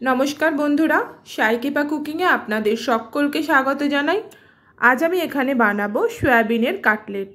নমস্কার বন্ধুরা সাইকিপা কুকিংয়ে আপনাদের সকলকে স্বাগত জানাই। আজ আমি এখানে বানাবো সয়াবিনের কাটলেট।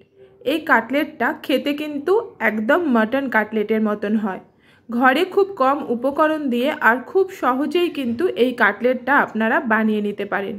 এই কাটলেটটা খেতে কিন্তু একদম মাটন কাটলেটের মতন হয়। ঘরে খুব কম উপকরণ দিয়ে আর খুব সহজেই কিন্তু এই কাটলেটটা আপনারা বানিয়ে নিতে পারেন।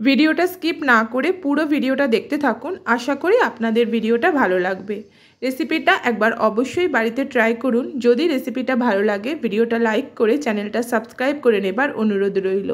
ভিডিওটা স্কিপ না করে পুরো ভিডিওটা দেখতে থাকুন। আশা করি আপনাদের ভিডিওটা ভালো লাগবে। রেসিপিটা একবার অবশ্যই বাড়িতে ট্রাই করুন। যদি রেসিপিটা ভালো লাগে, ভিডিওটা লাইক করে চ্যানেলটা সাবস্ক্রাইব করে নেবার অনুরোধ রইল।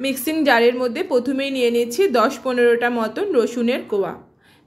মিক্সিং জারের মধ্যে প্রথমেই নিয়ে নিচ্ছি দশ পনেরোটা মতন রসুনের কোয়া।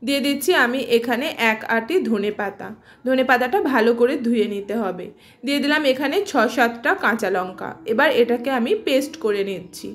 দিয়ে দিচ্ছি আমি এখানে এক আটি ধনে পাতা। ধনে পাতাটা ভালো করে ধুয়ে নিতে হবে। দিয়ে দিলাম এখানে ছ সাতটা কাঁচা লঙ্কা। এবার এটাকে আমি পেস্ট করে নিচ্ছি।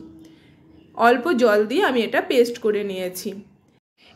অল্প জল দিয়ে আমি এটা পেস্ট করে নিয়েছি।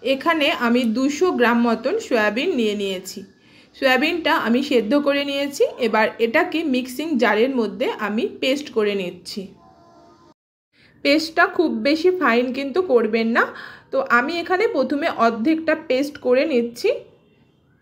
এখানে আমি দুশো গ্রাম মতন সয়াবিন নিয়ে নিয়েছি। সয়াবিনটা আমি সেদ্ধ করে নিয়েছি, এবার এটাকে মিক্সিং জারের মধ্যে আমি পেস্ট করে নিচ্ছি। পেস্টটা খুব বেশি ফাইন কিন্তু করবেন না। তো আমি এখানে প্রথমে অর্ধেকটা পেস্ট করে নিচ্ছি।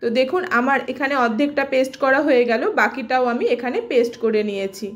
তো দেখুন, আমার এখানে অর্ধেকটা পেস্ট করা হয়ে গেল, বাকিটাও আমি এখানে পেস্ট করে নিয়েছি।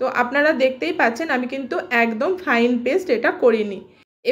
তো আপনারা দেখতেই পাচ্ছেন, আমি কিন্তু একদম ফাইন পেস্ট এটা করিনি।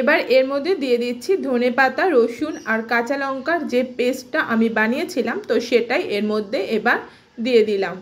এবার এর মধ্যে দিয়ে দিচ্ছি ধনে পাতা, রসুন আর কাঁচা লঙ্কার যে পেস্টটা আমি বানিয়েছিলাম, তো সেটাই এর মধ্যে এবার দিয়ে দিলাম।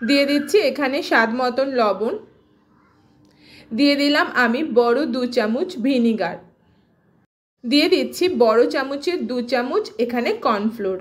দিয়ে দিচ্ছি এখানে স্বাদ মতন লবণ। দিয়ে দিলাম আমি বড় দু চামচ ভিনিগার। দিয়ে দিচ্ছি বড় চামচের দু চামচ এখানে কর্নফ্লোর।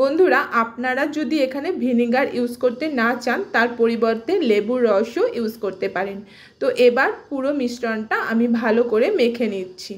বন্ধুরা, আপনারা যদি এখানে ভিনিগার ইউজ করতে না চান, তার পরিবর্তে লেবুর রসও ইউজ করতে পারেন। তো এবার পুরো মিশ্রণটা আমি ভালো করে মেখে নিচ্ছি।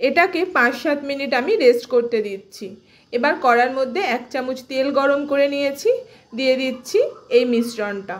এটাকে পাঁচ সাত মিনিট আমি রেস্ট করতে দিচ্ছি। এবার কড়ার মধ্যে এক চামচ তেল গরম করে নিয়েছি, দিয়ে দিচ্ছি এই মিশ্রণটা।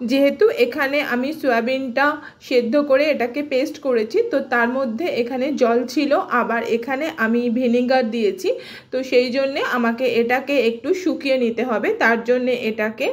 যেহেতু এখানে আমি সয়াবিনটা সেদ্ধ করে এটাকে পেস্ট করেছি, তো তার মধ্যে এখানে জল ছিল, আবার এখানে আমি ভিনেগার দিয়েছি, তো সেই জন্যে আমাকে এটাকে একটু শুকিয়ে নিতে হবে। তার জন্যে এটাকে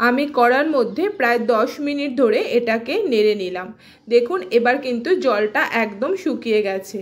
আমি করার মধ্যে প্রায় দশ মিনিট ধরে এটাকে নেড়ে নিলাম। দেখুন, এবার কিন্তু জলটা একদম শুকিয়ে গেছে।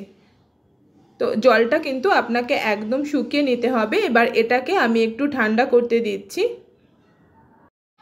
তো জলটা কিন্তু আপনাকে একদম শুকিয়ে নিতে হবে। এবার এটাকে আমি একটু ঠান্ডা করতে দিচ্ছি।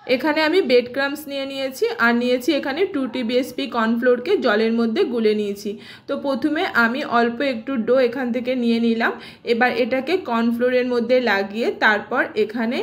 এখানে আমি বেড ক্রামস নিয়ে নিয়েছি আর নিয়েছি এখানে টু টিবিএসপি কর্নফ্লোরকে জলের মধ্যে গুলে নিয়েছি। তো প্রথমে আমি অল্প একটু ডো এখান থেকে নিয়ে নিলাম, এবার এটাকে কর্নফ্লোরের মধ্যে লাগিয়ে তারপর এখানে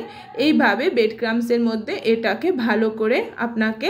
এইভাবে বেড ক্রামসের মধ্যে এটাকে ভালো করে আপনাকে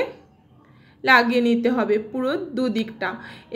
লাগিয়ে নিতে হবে পুরো দুদিকটা।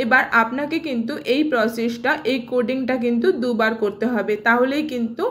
এবার আপনাকে কিন্তু এই প্রসেসটা এই কোডিংটা কিন্তু দুবার করতে হবে। তাহলেই কিন্তু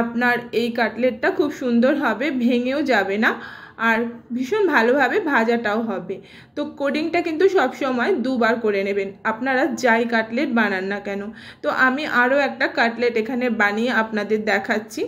আপনার এই কাটলেটটা খুব সুন্দর হবে, ভেঙেও যাবে না। আর ভীষণ ভালোভাবে ভাজাটাও হবে। তো কোডিংটা কিন্তু সব সময় দুবার করে নেবেন। আপনারা যাই কাটলেট বানান না কেন। তো আমি আরও একটা কাটলেট এখানে বানিয়ে আপনাদের দেখাচ্ছি।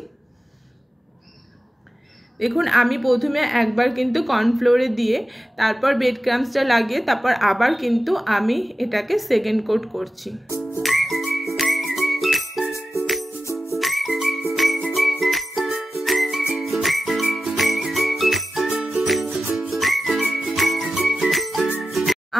দেখুন, আমি প্রথমে একবার কিন্তু কর্নফ্লোরে দিয়ে, তারপর বেড ক্রামসটা লাগিয়ে, তারপর আবার কিন্তু আমি এটাকে সেকেন্ড কোট করছি।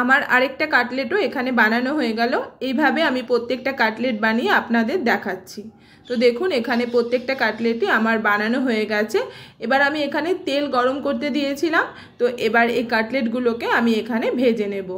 আমার আরেকটা কাটলেটও এখানে বানানো হয়ে গেল। এইভাবে আমি প্রত্যেকটা কাটলেট বানিয়ে আপনাদের দেখাচ্ছি। তো দেখুন, এখানে প্রত্যেকটা কাটলেটই আমার বানানো হয়ে গেছে। এবার আমি এখানে তেল গরম করতে দিয়েছিলাম। তো এবার এই কাটলেটগুলোকে আমি এখানে ভেজে নেব।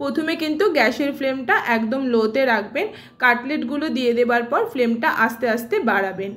প্রথমে কিন্তু গ্যাসের ফ্লেমটা একদম লোতে রাখবেন। কাটলেটগুলো দিয়ে দেবার পর ফ্লেমটা আস্তে আস্তে বাড়াবেন।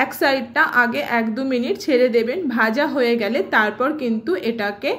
এক সাইডটা আগে এক দু মিনিট ছেড়ে দেবেন, ভাজা হয়ে গেলে তারপর কিন্তু এটাকে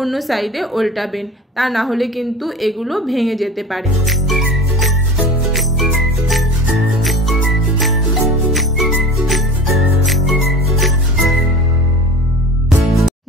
অন্য সাইডে উল্টাবেন তা না হলে কিন্তু এগুলো ভেঙে যেতে পারে।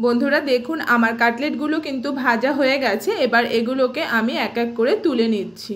বন্ধুরা, দেখুন আমার কাটলেটগুলো কিন্তু ভাজা হয়ে গেছে। এবার এগুলোকে আমি এক এক করে তুলে নিচ্ছি।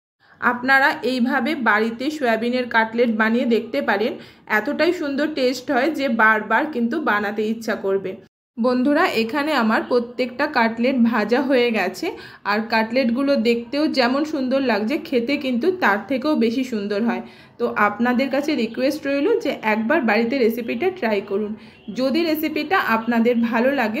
আপনারা এইভাবে বাড়িতে সয়াবিনের কাটলেট বানিয়ে দেখতে পারেন। এতটাই সুন্দর টেস্ট হয় যে বারবার কিন্তু বানাতে ইচ্ছা করবে। বন্ধুরা, এখানে আমার প্রত্যেকটা কাটলেট ভাজা হয়ে গেছে। আর কাটলেটগুলো দেখতেও যেমন সুন্দর লাগছে, খেতে কিন্তু তার থেকেও বেশি সুন্দর হয়। তো আপনাদের কাছে রিকোয়েস্ট রইল যে একবার বাড়িতে রেসিপিটা ট্রাই করুন। যদি রেসিপিটা আপনাদের ভালো লাগে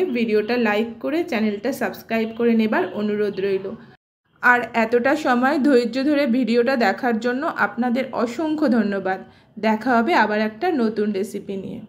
ভিডিওটা লাইক করে চ্যানেলটা সাবস্ক্রাইব করে নেবার অনুরোধ রইল। আর এতটা সময় ধৈর্য ধরে ভিডিওটা দেখার জন্য আপনাদের অসংখ্য ধন্যবাদ। দেখা হবে আবার একটা নতুন রেসিপি নিয়ে।